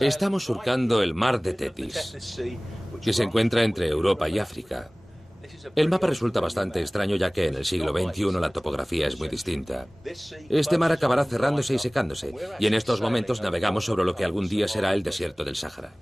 Estamos surcando el mar de Tetis, que se encuentra entre Europa y África. El mapa resulta bastante extraño ya que en el siglo XXI la topografía es muy distinta. Este mar acabará cerrándose y secándose, y en estos momentos navegamos sobre lo que algún día será el desierto del Sáhara.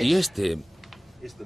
Y este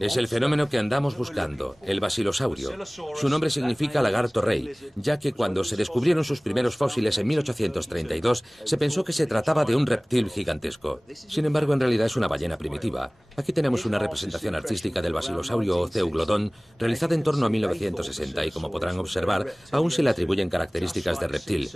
es el fenómeno que andamos buscando, el basilosaurio. Su nombre significa lagarto rey, ya que cuando se descubrieron sus primeros fósiles en 1832, se pensó que se trataba de un reptil gigantesco. Sin embargo, en realidad es una ballena primitiva. Aquí tenemos una representación artística del basilosaurio o ceuglodón realizada en torno a 1960 y como podrán observar, aún se le atribuyen características de reptil.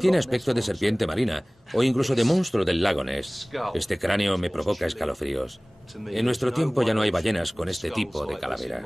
Tiene aspecto de serpiente marina o incluso de monstruo del lago Ness. Este cráneo me provoca escalofríos. En nuestro tiempo ya no hay ballenas con este tipo de calavera.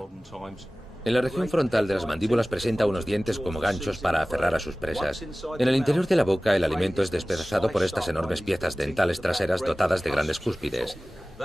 En la región frontal de las mandíbulas presenta unos dientes como ganchos para aferrar a sus presas. En el interior de la boca el alimento es despedazado por estas enormes piezas dentales traseras dotadas de grandes cúspides.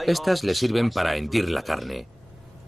Estas le sirven para hendir la carne.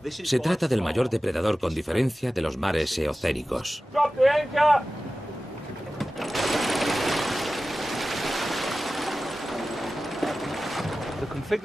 Se trata del mayor depredador con diferencia de los mares eocénicos.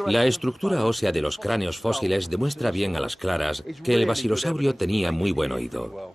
La estructura ósea de los cráneos fósiles demuestra bien a las claras que el basilosaurio tenía muy buen oído.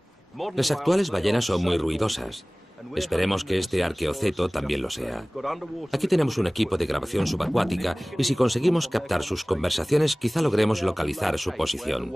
Las actuales ballenas son muy ruidosas. Esperemos que este arqueoceto también lo sea. Aquí tenemos un equipo de grabación subacuática y si conseguimos captar sus conversaciones quizá logremos localizar su posición.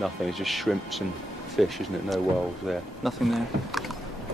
Nothing. It's just shrimps and fish, isn't it? No whales there. Nothing there.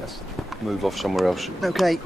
Let's move off somewhere else. Okay.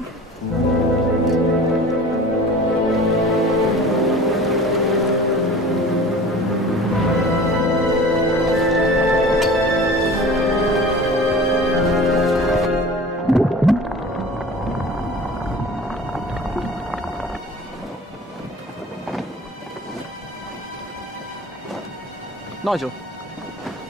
Nigel.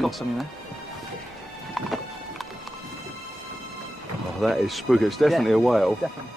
Oh, got something there. Oh, that is spooky. It's definitely Yeah, a whale. Definitely.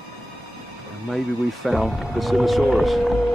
And maybe we found the Basilosaurus.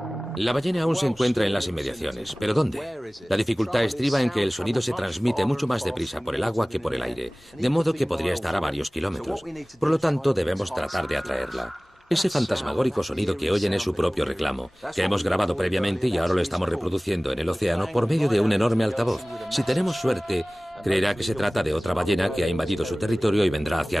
La ballena aún se encuentra en las inmediaciones, pero ¿dónde? La dificultad estriba en que el sonido se transmite mucho más deprisa por el agua que por el aire, de modo que podría estar a varios kilómetros. Por lo tanto, debemos tratar de atraerla. Ese fantasmagórico sonido que oyen es su propio reclamo, que hemos grabado previamente y ahora lo estamos reproduciendo en el océano por medio de un enorme altavoz. Si tenemos suerte, creerá que se trata de otra ballena que ha invadido su territorio y vendrá hacia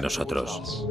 nosotros.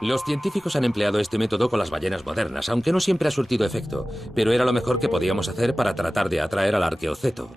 Los científicos han empleado este método con las ballenas modernas, aunque no siempre ha surtido efecto, pero era lo mejor que podíamos hacer para tratar de atraer al arqueoceto.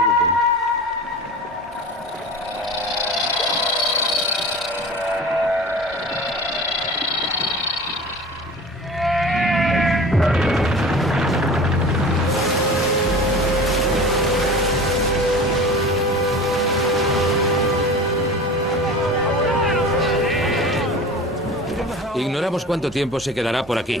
Ignoramos cuánto tiempo se quedará por aquí.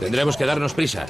Tendremos que darnos prisa.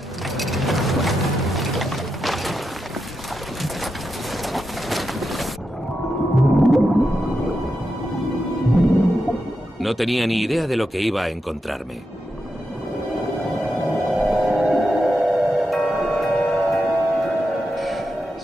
No tenía ni idea de lo que iba a encontrarme.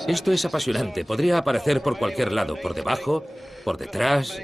Esto es apasionante. Podría aparecer por cualquier lado, por debajo, por detrás.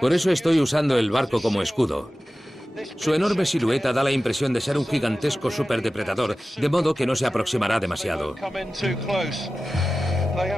Por eso estoy usando el barco como escudo. Su enorme silueta da la impresión de ser un gigantesco superdepredador, de modo que no se aproximará demasiado.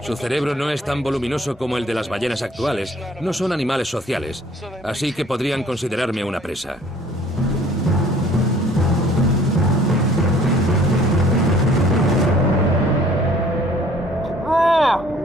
Su cerebro no es tan voluminoso como el de las ballenas actuales, no son animales sociales, así que podrían considerarme una presa.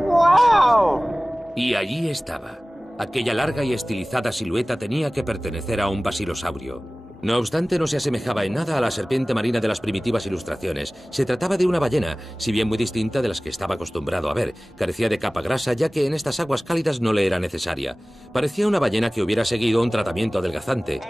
Wow! Y allí estaba. Aquella larga y estilizada silueta tenía que pertenecer a un basilosaurio. No obstante, no se asemejaba en nada a la serpiente marina de las primitivas ilustraciones. Se trataba de una ballena, si bien muy distinta de las que estaba acostumbrado a ver. Carecía de capa grasa, ya que en estas aguas cálidas no le era necesaria. Parecía una ballena que hubiera seguido un tratamiento adelgazante.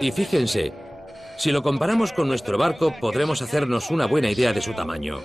Y fíjense, si lo comparamos con nuestro barco, podremos hacernos una buena idea de su tamaño.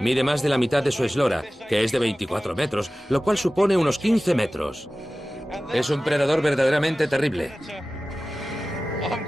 Mide más de la mitad de su eslora, que es de 24 metros, lo cual supone unos 15 metros. Es un predador verdaderamente terrible.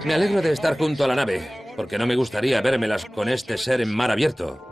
Me alegro de estar junto a la nave, porque no me gustaría vérmelas con este ser en mar abierto.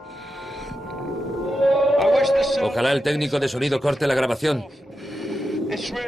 Ojalá el técnico de sonido corte la grabación.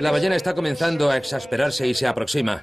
La ballena está comenzando a exasperarse y se aproxima.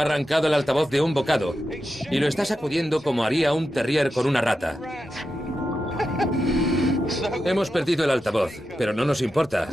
Ha arrancado el altavoz de un bocado y lo está sacudiendo como haría un terrier con una rata. Hemos perdido el altavoz, pero no nos importa,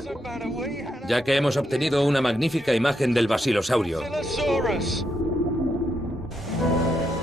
ya que hemos obtenido una magnífica imagen del basilosaurio.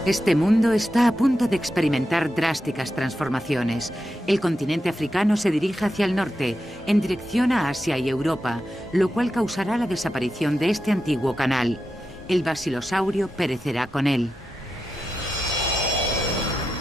Este mundo está a punto de experimentar drásticas transformaciones. El continente africano se dirige hacia el norte, en dirección a Asia y Europa, lo cual causará la desaparición de este antiguo canal. El basilosaurio perecerá con él.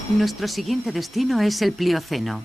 Nuestro siguiente destino es el Plioceno,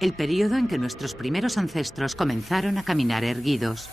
el periodo en que nuestros primeros ancestros comenzaron a caminar erguidos.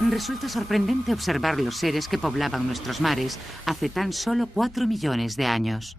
Resulta sorprendente observar los seres que poblaban nuestros mares hace tan solo cuatro millones de años.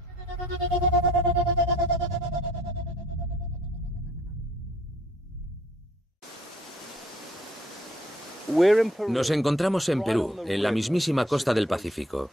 Nos encontramos en Perú, en la mismísima costa del Pacífico.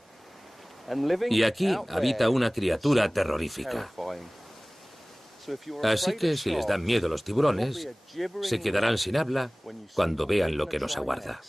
Y aquí habita una criatura terrorífica. Así que si les dan miedo los tiburones, se quedarán sin habla cuando vean lo que nos aguarda.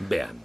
Vean,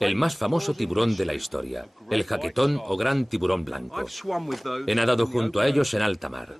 el más famoso tiburón de la historia, el jaquetón o gran tiburón blanco. He nadado junto a ellos en alta mar,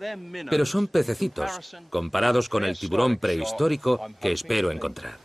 pero son pececitos comparados con el tiburón prehistórico que espero encontrar.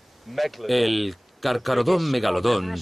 El carcarodón megalodón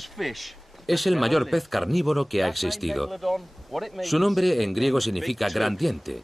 es el mayor pez carnívoro que ha existido. Su nombre en griego significa gran diente,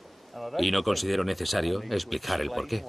y no considero necesario explicar el porqué.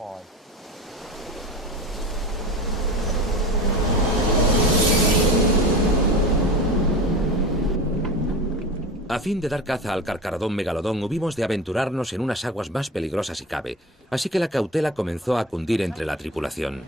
A fin de dar caza al carcaradón megalodón, hubimos de aventurarnos en unas aguas más peligrosas si cabe, así que la cautela comenzó a cundir entre la tripulación.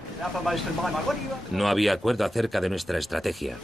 No había acuerdo acerca de nuestra estrategia.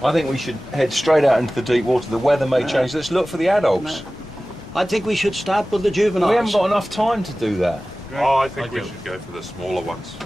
I think we should head straight out into the deep water. The weather may change. Let's look for the adults. I think we should start with the juveniles. We haven't got enough time to do that. Oh, I think we should go for the smaller ones.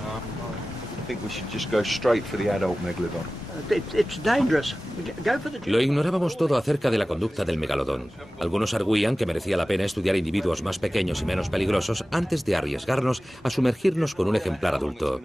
Lo ignorábamos todo acerca de la conducta del megalodón. Algunos arguían que merecía la pena estudiar individuos más pequeños y menos peligrosos antes de arriesgarnos a sumergirnos con un ejemplar adulto.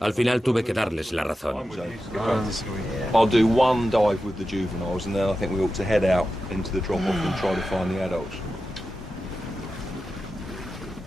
Al final tuve que darles la razón.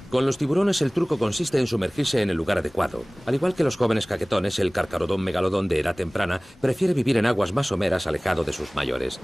Con los tiburones el truco consiste en sumergirse en el lugar adecuado. Al igual que los jóvenes caquetones, el carcarodón megalodón de edad temprana prefiere vivir en aguas más someras alejado de sus mayores.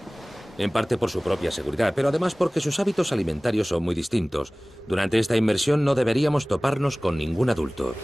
En parte por su propia seguridad, pero además porque sus hábitos alimentarios son muy distintos. Durante esta inmersión no deberíamos toparnos con ningún adulto.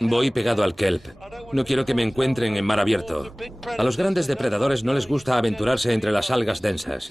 Voy pegado al kelp. No quiero que me encuentren en mar abierto. A los grandes depredadores no les gusta aventurarse entre las algas densas.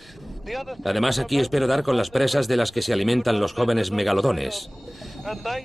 Además, aquí espero dar con las presas de las que se alimentan los jóvenes megalodones.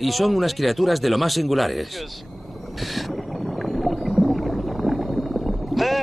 Y son unas criaturas de lo más singulares.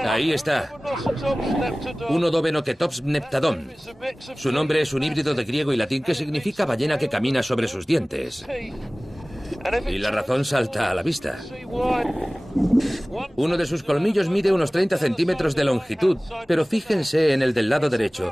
Ahí está. Un Odobenocetops neptadon. Su nombre es un híbrido de griego y latín que significa ballena que camina sobre sus dientes. Y la razón salta a la vista. Uno de sus colmillos mide unos 30 centímetros de longitud, pero fíjense en el del lado derecho.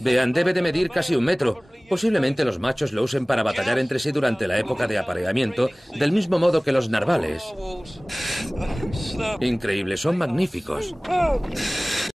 Vean, debe de medir casi un metro. Posiblemente los machos lo usen para batallar entre sí durante la época de apareamiento, del mismo modo que los narvales. Increíble, son magníficos.